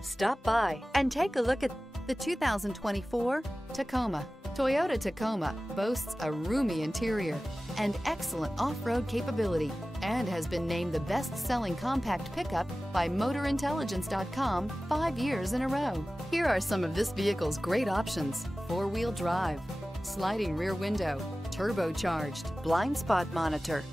Stop by and take a look at the 2024 Tacoma. Toyota Tacoma boasts a roomy interior and excellent off-road capability and has been named the best-selling compact pickup by MotorIntelligence.com five years in a row. Here are some of this vehicle's great options. Four-wheel drive, sliding rear window, turbocharged, blind spot monitor,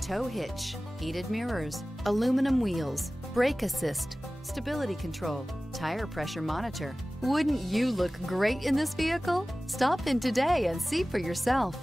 tow hitch, heated mirrors, aluminum wheels, brake assist, stability control, tire pressure monitor. Wouldn't you look great in this vehicle? Stop in today and see for yourself.